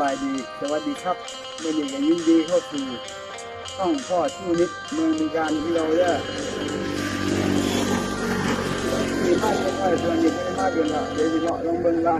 สบายดี สวัสดีครับเมื่อนี้ก็ยินดีเข้าสู่ช่องพ่อชูนิดเมืองมีการที่เราเนี่ยมีมากก็ค่อยส่วนนี้ได้มากเกินละเดี๋ยวจะเลาะลงเบิ่งละ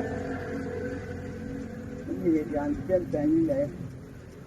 มันมีเหตุการณ์เปลี่ยนแปลงยังไง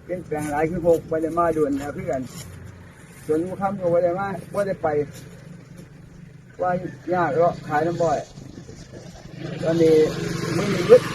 เปลี่ยนแปลงหลายคือหกไปได้มาด่วนนะเพื่อนส่วนผู้ค้ำก็ไปได้มาว่าได้ไป ว่ายากเลาะขายน้ำบ่อยตอนนี้ไม่มีวุฒิ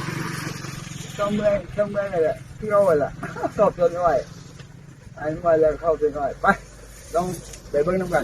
ต้องเมื่อยต้องเมื่อยเลยแหละที่เราแหละสอบจนหน่อยไอ้มาแล้วเข้าไปหน่อยไปลองไปเบิ้งน้ำกัน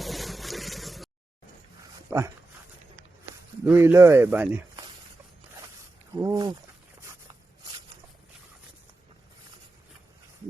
ไปลุยเลยบ้านนี้โอ้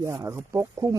ยาเขาปกคลุม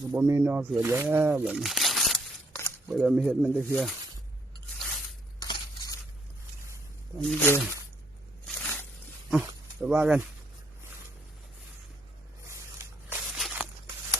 ก็บ่มีนอเสือแล้วแบบนี้เวลาไม่เห็นมันจะเชื่ อันนี้เดียวเอาไปว่ากัน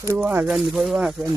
ค่อยว่ากันค่อยว่ากัน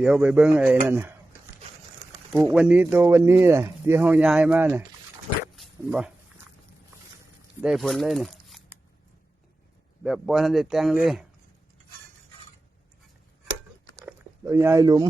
เดี๋ยวไปเบิ้งไอ้นั่นปลูกวันนี้โตวันนี้นะที่เฮาย้ายมานะเห็นบ่ได้ผลเลยน่ะแบบบ่ทันได้แต่งเลยเราย้ายหลุม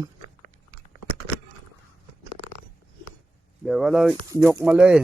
เดี๋ยวว่าเรายกมาเลย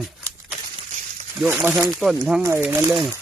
ยกมาทั้งต้นทั้งไอ้นั่นเลยนะ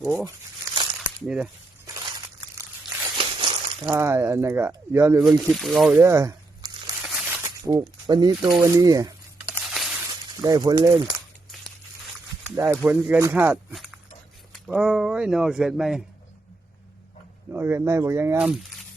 โอ้ นี่เลย ถ้าอันนั้นก็ย้อนไปเบิ่งคลิปเราเด้อปลูกวันนี้โตวันนี้ ได้ผลเล่น ได้ผลเกินคาดโอ้ยนอเกิดไหมนอเกิดไหมบอกยังงาม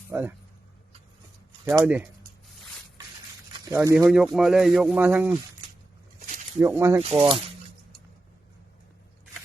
ว่าน่ะแถวนี่แถวนี้เขายกมาเลย ยกมาทั้ง ยกมาทั้งกอ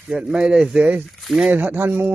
เกิดไม่ได้เสยไงท่านมู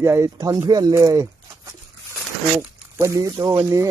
ใหญ่ทันเพื่อนเลยปลูกวันนี้โตวันนี้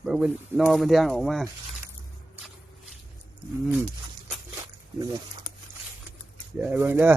เบิ่งเป็นนอเป็นแทงออกมา อืมนี่เนี่ยให้เบิ่งเด้อ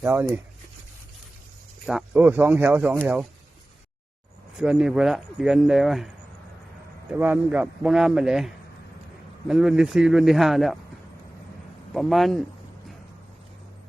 แถวนี่สะโอ้สองแถวสองแถว ส่วนนี้พอละเดือนได้ว่าแต่ว่ามันกับบ่งามไปเลยมันรุ่นที่สี่รุ่นที่ห้าแล้ว ประมาณ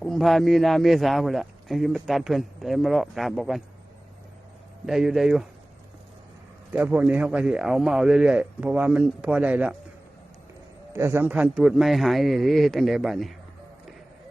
กุมภามีนาเมษาพอละ ไอ้ที่มาตัดเพิ่นแต่มาเลาะกราบบอกกัน ได้อยู่ได้อยู่ แต่พวกนี้เขาก็สิเอามาเอาเรื่อยๆ เพราะว่ามันพอได้แล้ว แต่สำคัญตูดไม่หายนี่ที่ตั้งแต่บ้านนี่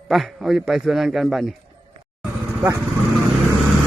ไปเอาจะไปส่วนนั้นกันบ้านนี่ไป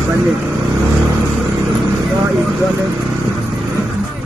บ้านนี้ก็อีกส่วนหนึ่ง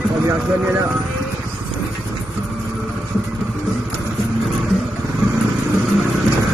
ออกจากส่วนนี้แล้ว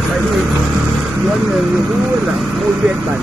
ไปที่ ย้อนหนึ่งอยู่พูดละมูเวียนบัตร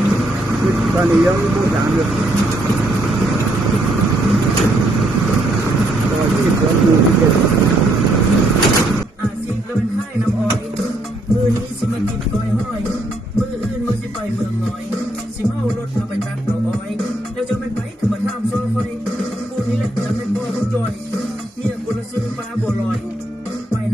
ตอนนี้ยังมูสามอยู่ตอนที่สองมูเวีย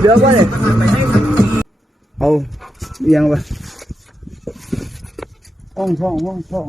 เดี๋ยวไปเอาเอียงไปห้องท่องห้องท่อง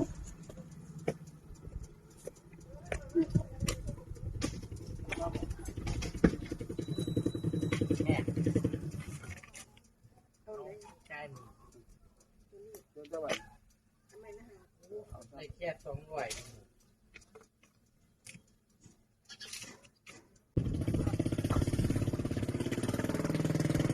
ไอ้แค่สองร้อย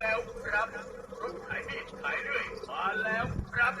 แล้วครับรถขายนี่ขายเรื่อยมาแล้วครับ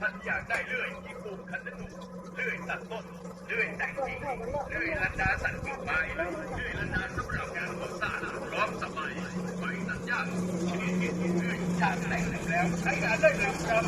ท่านอยากได้เลื่อยที่ปลูกคันธนูเลื่อยตัดต้นเลื่อยแต่งกิ่งเลื่อยลันดาสันกิ่งไม้เลื่อยลันดาสำหรับงานก่อสร้างพร้อมสมัยไฟตัดหญ้าชนิดที่เลื่อย ชาติแต่งแล้ว ใช้งานได้เลยครับ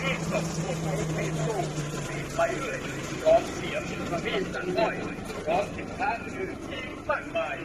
นี่ส่งพวกเราไปสู้ไปเลยพร้อมเสียงประเภทสันด้อยพร้อมสินค้าอื่นที่มากมาย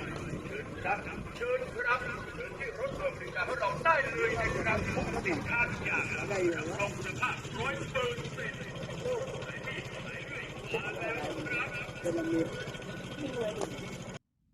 เชิญครับเชิญครับเชิญที่รถเพิ่มบริการของเราได้เลยนะครับทุกสินค้าทุกอย่างได้รับรองคุณภาพร้อยเปอร์เซ็นต์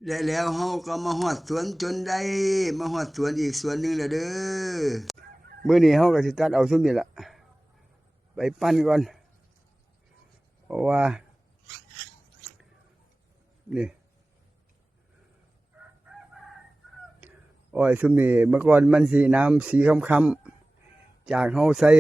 ได้แล้วเฮาก็มาฮอดสวนจนได้ มาฮอดสวนอีกสวนหนึ่งแล้วเด้อมื้อนี้เฮาก็สิตัดเอาซุ่มนี่ล่ะไปปั้นก่อนเพราะว่านี่อ้อยซุ่มนี่เมื่อก่อนมันสีน้ำสีค้ำๆจากเฮาใส่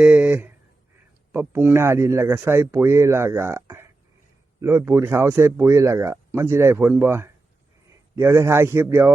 ปรับปรุงหน้าดินแล้วก็ใส่ปุ๋ยแล้วก็โรยปูนขาวใส่ปุ๋ยแล้วก็มันสิได้ผลบ่ เดี๋ยวจะถ่ายคลิปเดี๋ยว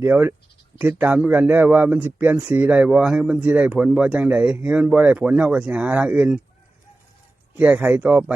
เดี๋ยวติดตามด้วยกันได้ว่ามันสิเปลี่ยนสีได้บ่ให้มันสิได้ผลบ่จังไดให้มันบ่ได้ผลเฮาก็สิหาทางอื่น แก้ไขต่อไป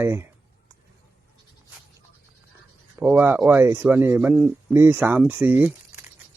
เพราะว่าอ้อยส่วนนี้มันมีสามสี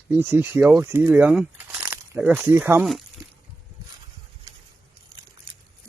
มีสีเขียว สีเหลือง แล้วก็สีค้ำ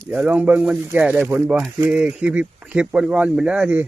เดี๋ยวลองเบิ่งมันแก้ได้ผลบ่ที่คลิปคลิปก่อนๆเหมือนเด้อที่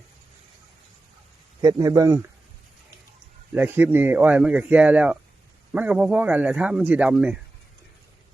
เฮ็ดให้เบิ่ง และคลิปนี้อ้อยมันก็แก่แล้ว มันก็พอๆกันแหละถ้ามันสีดำเนี่ย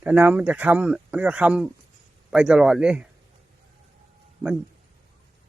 ถ้าน้ำมันจะค้ำมันก็ค้ำไปตลอดเลยมัน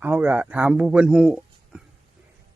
เอากะถามผู้เพิ่นหู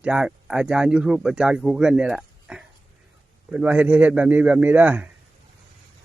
จากอาจารย์ยูทูบอาจารย์กูเกิลเนี่ยแหละเพิ่นว่าเฮ็ดเฮ็ดแบบนี้แบบนี้ได้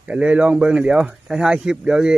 ก็เลยลองเบิ่งเดี๋ยว ถ้าท้ายคลิปเดี๋ยวสิ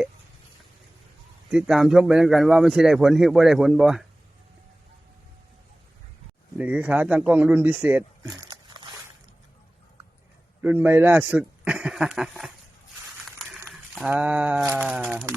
ติดตามชมไปแล้วกันว่ามันสิได้ผลหรือบ่ได้ผลบ่นี่คือขาตั้งกล้องรุ่นพิเศษ รุ่นใหม่ล่าสุด อ่า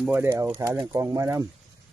บ่ได้เอาขาตั้งกองมาน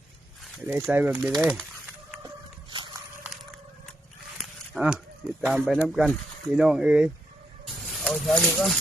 ำเลยใส่แบบนี้เลยอะติดตามไปน้ำกัน พี่น้องเอ้ยเอาใช้ดูก่อน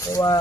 เพราะว่า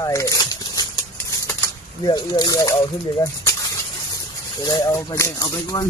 เลือกเลือกเลือกเอาขึ้นดีกัน จะได้เอาไปได้เอาไปก่อน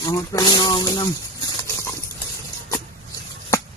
เอาแตงนอไปนนำ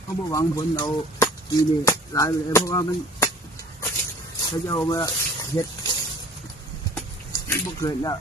เขาบอกหวังผลเอาปีนี้หลายเลยเพราะว่ามันเขาจะเอามาเฮ็ดบ่เกิดแล้ว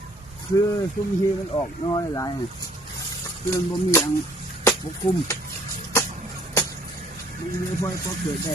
คือซุ่มทีมันออกน้อยหลายน่ะคือนบ่มีอังบ่คุมมันเลยพอพอเกิดได้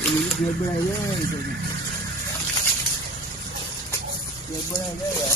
อันนี้เกิดได้เลยตัวนี้ เดี๋ยวเบอร์เลยเหรอ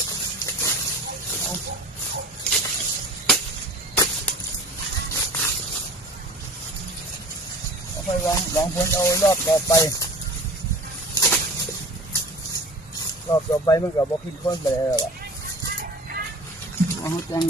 เอาไปวางวางพ้นเอารอบต่อไป รอบต่อไปมันก็บบอกขึ้นพ้นไปแล้วล่ะเอาจัง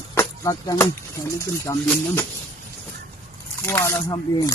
รักจังให้มันเป็นจำดินน้ำเพราะว่าเราทำเอง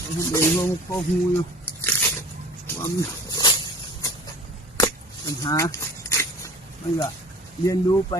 เราทำเองเราพอหูอยู่ ความปัญหา มันก็เรียนรู้ไป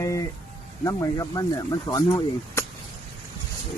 น้ำเหมือนกับมันเนี่ยมันสอนเราเอง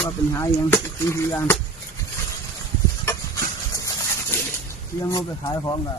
ว่าปัญหาอย่างสิ่งทุกอย่างเที่ยงเราไปขายของก็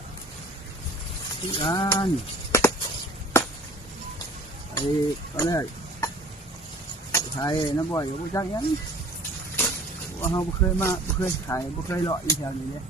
ทุกการไอ้ตอนแรกขายน้ำบ่อยกับผู้จักหยังว่าเราบ่เคยมาบ่เคยขายบ่เคยเลาะอยู่แถวนี้เลย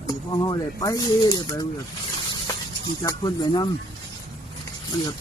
อันนี้พอเขาเลยไปเลยไปเลยมีจับคนไปนำมันก็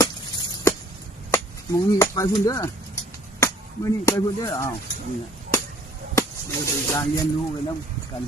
มองนี่ไปพุ่นเด้อมื่อนี้ไปพุ่นเด้ออ้าวนี่แหละมันเป็นการเรียนรู้กันน้ำกัน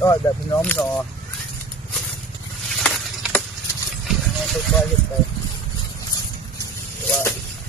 ก็แบบพี่น้องต่อไปไปไป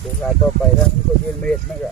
โอกาสต่อไปถ้ามีคนเรียนเมตรมันก็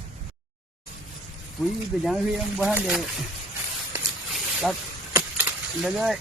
ปุ๋ยเป็นอย่างที่ยังบ้านเลยตัดเรื่อย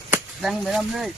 ดังไปน้ำเลย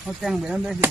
เขาแจ้งไปน้ำเลยสิ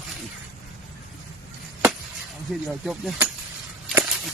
เอาสิเดี๋ยวจบเนี่ย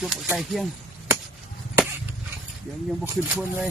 จบใกลเคียงเดี๋ยวยังบุกขึ้นพ้นเลย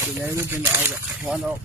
เดี๋ยวนี้เป็นเอาแบบถอนออก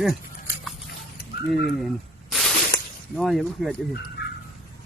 นี่นี่นี่นอนอย่าเพิ่งเกิดจะพี่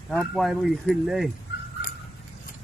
ถ้าปล่อยมันขึ้นเลย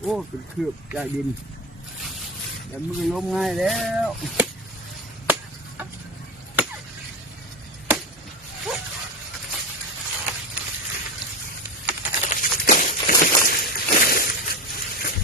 โอ้เป็นคืบจากดินแต่มันก็ล้มง่ายแล้ว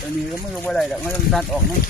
ตอนนี้ก็ไม่รู้ว่าอะไรหรอกไม่ต้องตัดออกนะตั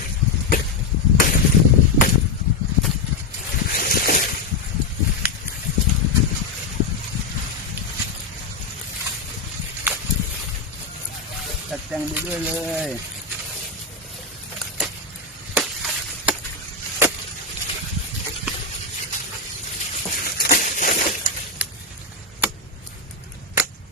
้วยเลย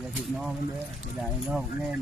อย่าถูกนอกมันเลยไม่ได้นอกแน่น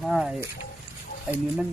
ถ้าไอ้ไอ้นี่มัน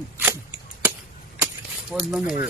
คนมันเลย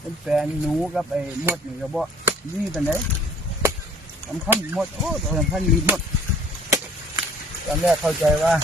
เป็นแฟนหนูกับไอ้มดนี่ก็บ่นี่เป็นไหนสำคัญมดโอ้ตัวสำคัญมีมดตอนแรกเข้าใจว่า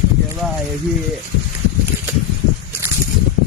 เข้าใจว่าไอ้ที่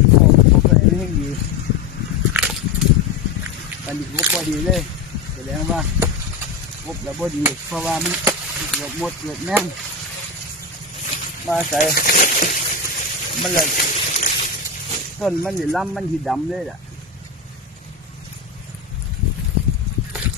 โอ้พวกอะไรไม่ให้ดีอันนี้พวกพอดีเลยแสดงว่าพวกแล้วพอดี เพราะว่ามันเกิดหมดเกิดแม่งมาใส่มันเลย ต้นมันนี่ลำมันที่ดำเลยล่ะ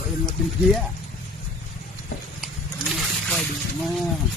เอ็นมาเป็นเพี้ยค่อยดีมาก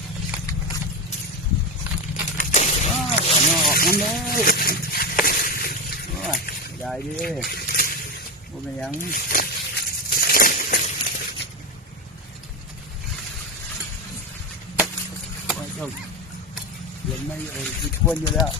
ว้าวออกมันเลยโอ้ยได้ดิบ่เป็นยังว่าเจ้าเห็นไหมเออคิดควรอยู่แล้ว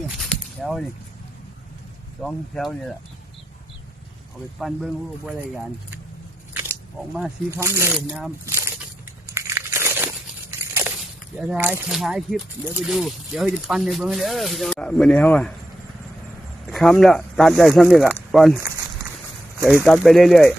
นี่แถวนี่สองแถวนี่แหละเอาไปปั้นเบิ้องรูปอะไรกันออกมาสีคำเลยน้ำเดี๋ยวถ่ายถ่ายคลิปเดี๋ยวไปดู เดี๋ยวจะปั้นในเบิ้องเด้อพี่น้อมื่อนี้เขาอะคำละตัดได้ซ้ำนี่ละก่อนเดี๋ยวตัดไปเรื่อยๆ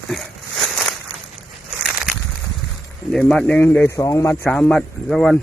ได้มัดหนึ่งได้สองมัดสามมัดสักวัน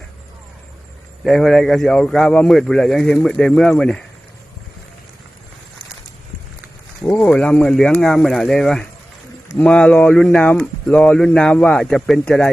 ได้เท่าไรก็สิเอากาว่ามืดพุ่นละยังเห็นมืดได้เมื่อมื่อนี่ยโอ้ลำเงินเหลืองงามขนาดเลยวะมารอลุ้นน้ำรอลุ้นน้ำว่าจะเป็นจะได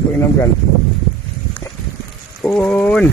เพิ่งน้ำกันโอ้ย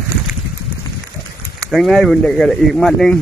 ตั้งในบุญเด็กอีกมัดหนึ่ง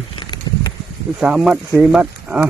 สามมัดสี่มัดเอา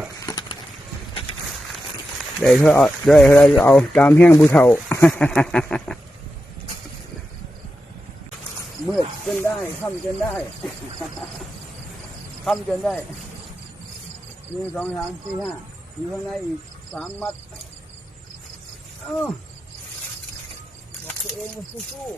ได้เท่าเอาได้เท่าไรเอาตามแห้งผู้เฒ่า มืดจนได้ค่ำจนได้ค่ำจนได้หนึ่งสองสามสี่ห้าอยู่ข้างในอีกสามมัดเอ้าบอกตัวเองว่าสู้ๆ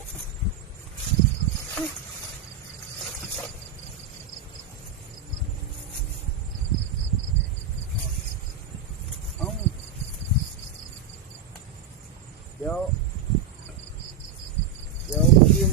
เอาเดี๋ยว เดี๋ยวพิม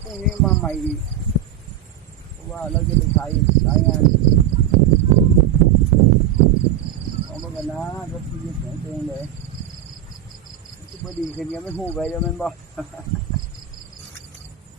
พรุ่งนี้ มาใหม่อีกเพราะว่าเราจะไปขายขายงานเอามากันนะรถที่ยืนของตัวเองเลยมันจะไม่ดีขึ้นยังไม่หูไปแล้วมันบ่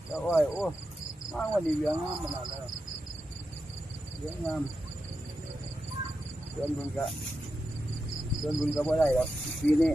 แล้วโอ้ยโอ้มากกว่านี้เหลืองงามขนาดนั้นเหลืองงามเดือนบุญก็เดือนบุญก็บ่ได้หรอกปีนี้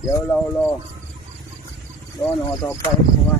เดี๋ยวเรารอรอหนอต่อไปเพราะว่า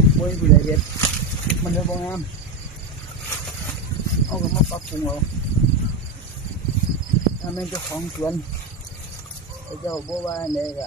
คราวที่แล้วป่วยผู้ใดเห็ดมันเลยบ่งามเอาก็มาปรับปรุงเอาถ้าแม่นเจ้าของสวนเจ้าบ่ว่าไหนก็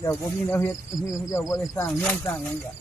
เจ้าบ่มีแนวเฮ็ดคือเจ้าบ่ได้สร้างเรือนสร้างหยังก็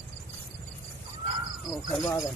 เอาใครว่ากัน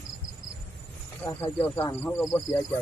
ถ้าใครเจ้าสร้างเขาก็บ่เสียใจ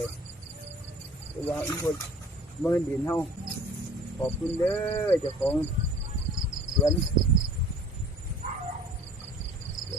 เว่าอีกคนเมื่อดินเขาขอบคุณเด้อเจ้าของสวน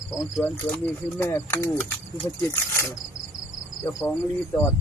ของสวนสวนนี้คือแม่ครูคือพระจิตเจ้าของรีสอร์ท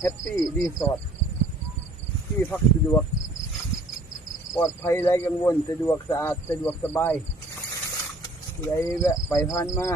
แฮปปี้รีสอร์ทที่พักสะดวก ปลอดภัยไร้กังวลสะดวกสะอาดสะดวกสบายผู้ใดแวะไปผ่านมา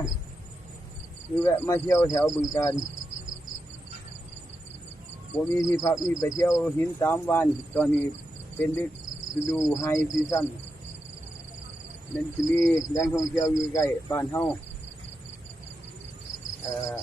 หรือแวะมาเที่ยวแถวบึงการบ่มีที่พักมีไปเที่ยวหินสามวันตอนนี้เป็นฤดูไฮซีซั่น นั่นจะมีแหล่งท่องเที่ยวอยู่ใกล้บ้านเฮาเอ่อ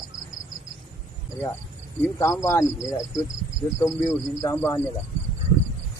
นี่ละหินสามวันนี่แหละจุดจุดชมวิวหินสามวันนี่แหละ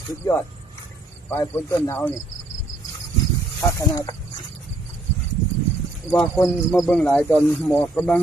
สุดยอดปลายฝนต้นหนาวนี่พักขนาดว่าคนมาเบิ่งหลายตอนหมอกกำลัง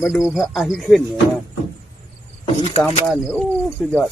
มาดูพระอาทิตย์ขึ้นเนี่ยนะถึงสามบ้านนี่โอ้สุดยอด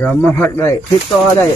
เรามาพักได้ติดต่อได้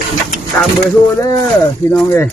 ตามเบอร์โทรเด้อพี่น้องเลย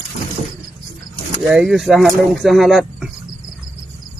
ใหญ่อยู่สหรัฐสหรัฐ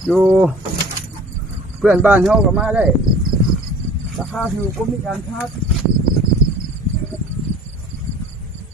อยู่เพื่อนบ้านเขาก็มาได้ราคาถูกก็มีการพัก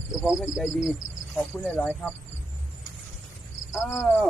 เจ้าของเป็นใจดี ขอบคุณหลาย ๆ ครับ อ้าว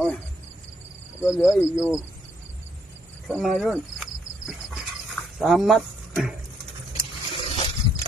ก็เหลืออีกอยู่ข้างในนู่นสามมัด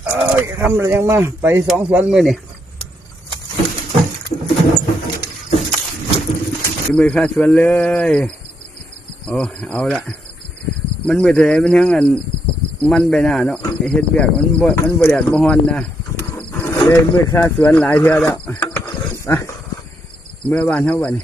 เอ้ยทำอะไรยังมาไปสองสวนมือนี่มือค่าสวนเลย โอ้เอาละมันมือเท่าไหรมันทั้งอันมันไปหน้าเนาะเฮ็ดเบียกมันบมันบ่แดดบ่ฮอนนะเลยมือค่าสวนหลายเทื่อแล้วไปเมื่อบานเฮาบัน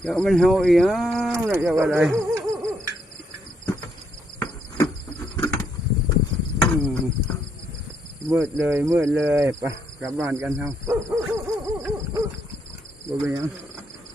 เดี๋ยวมันเฮาอีกอะเดี๋ยวอะไรอืม มืดเลยมืดเลยไปกลับบ้านกันเฮาบ่เป็นยัง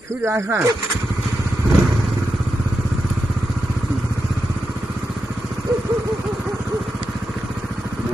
ชุดได้ค่ะ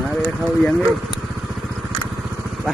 มาเลยเขาเอียงเลยไป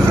ไป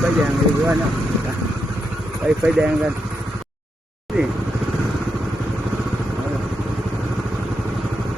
ไปแดงเลยว่านะไปไฟแดงกันเอาล่ะ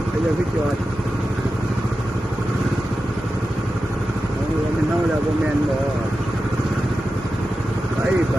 ไปเจอพี่จอดเอาว่ามันเน่าแล้ว บ่แมนบ่ไปไป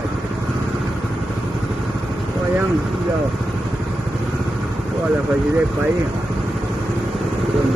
ก็ยังเดียวว่าแล้วก็จะได้ไปเรื่อง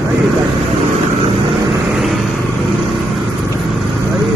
ไปไป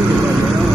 แล้ว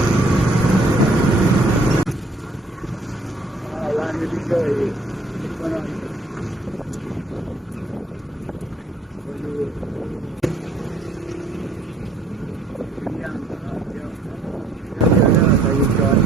ร้านนี้ที่เคยมาหน่อยมาดูยังเดี๋ยวเดี๋ยวเดี๋ยวไปจอด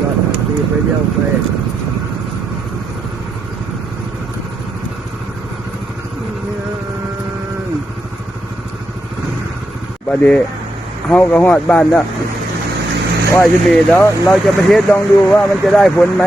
จอดตีไปเดียวไป บัดนี้เฮาก็ฮอดบ้านแล้วว่าจะมีแล้ว เราจะไปเทสลองดูว่ามันจะได้ผลไหม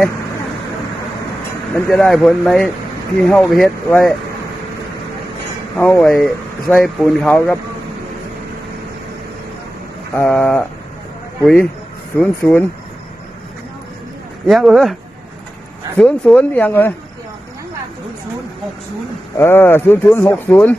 มันจะได้ผลไหมที่เฮาไปเฮ็ดไว้เฮาไว้ใส่ปูนขาวกับอ่าปุ๋ยศูนย์ศูนย์ยังเออศูนย์ศูนย์ยังเออศูนย์หกศูนย์เออศูนย์ศูนย์หกศูนย์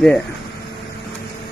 เนี่ย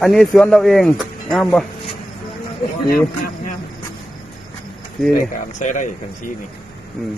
อันนี้สวนเราเองงามปะดีงามงามดีใส่การใส่ได้กันชีนี่อืม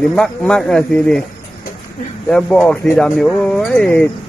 ดีมักมักอะสีดีแต่บอกสีดำนี่โอ้ย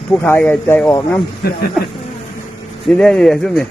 ผู้ขายก็ใจออกน้ำนี่ได้นี่ซุ่มนี่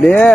เนี่ย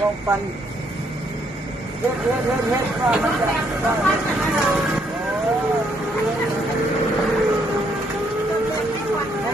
ลองปันเฮ็ดเฮ็ดเฮ็ดเฮ็ดว่ามันจะได้ให้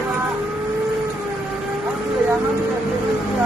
ว่าเอาเสียมันจะเป็นเสีย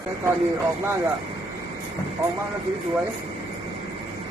เแตอนนี้ออกมากอะออกมากก็สีสวย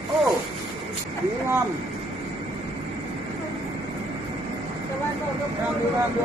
โอ้สีงามงามดูงามดู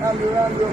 งามดูงามดู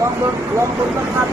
ลองเบิ่งลองเบิ่งสักพัน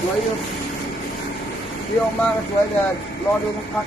สวยอยู่ที่ออกมาก็สวยแต่รอดูสักพัก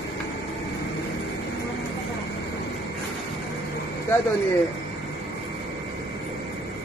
ได้ตัวนี้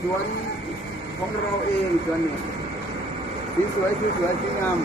สวนของเราเองสวนนี้สีสวยสีสวยสีงาม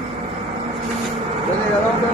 ตัวนี้เราลองดู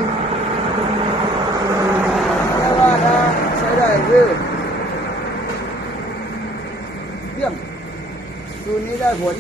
แค่ว่าถ้าใช้ได้คือเยี่ยมตัวนี้ได้ผล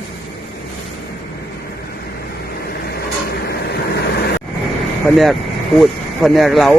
แผนกพูดแผนกเหลา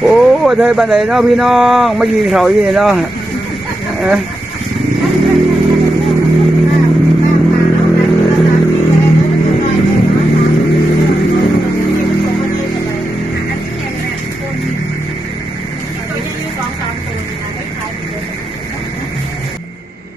โอ้ไทยบ้านไหนเนาะพี่น้องมากินเขาอยู่นี่เนาะ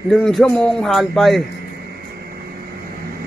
หนึ่งชั่วโมงผ่านไป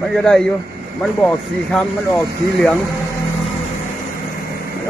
มันก็ได้อยู่ มันบอกสีคำมันออกสีเหลือง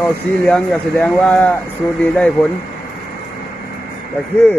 ออกสีเหลืองก็แสดงว่าสูตรนี้ได้ผล ก็คือ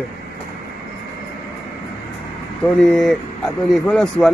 ตัวนี้อะตัวนี้คนละสวน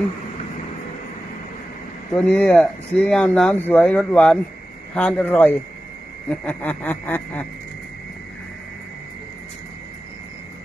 ตัวนี้อะสีงามน้ำสวยรสหวานทานอร่อย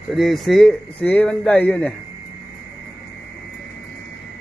ตัวนี้สีสีมันได้อยู่เนี่ย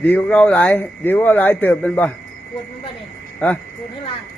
ดีกว่าเราหลาย ดีกว่าหลายเติบเป็นบ่ขวดมันบ่เนี่ยฮะขวดให้ล่าง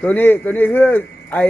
ตัวนี้ตัวนี้คือไอ้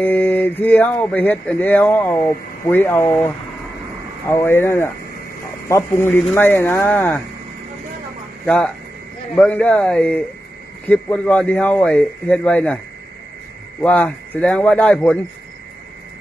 ที่เขาไปเฮ็ดอันเดียวเอาปุ๋ยเอาเอาไอ้นั่นน่ะปรับปรุงดินไม่นะก็เบิ่งได้อไอ้คลิปก่อนๆที่เขาไอ้เฮ็ดไว้น่ะ ว่าแสดงว่าได้ผล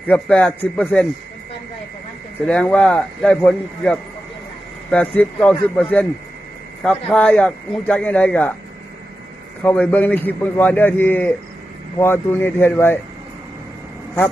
เกือบแปดสิบเปอร์เซ็นต์เป็นปันไว้ประมาณเป็นแสดงว่าได้ผลเกือบแปดสิบเก้าสิบเปอร์เซ็นต์ครับถ้าอยากมูจักยังไงก็เข้าไปเบิ่งในคลิปก่อนๆเด้อที่ พอตูนี้เทศไว้ ครับ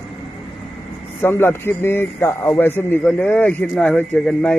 สำหรับคลิปนี้ก็เอาไว้สำนีก่อนเด้อคลิปหน้าไว้เจอกันใหม่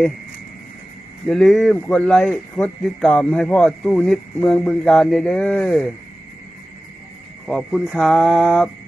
อย่าลืมกดไลค์กดติดตามให้พ่อตู้นิดเมืองบึงการเด้อขอบคุณครับ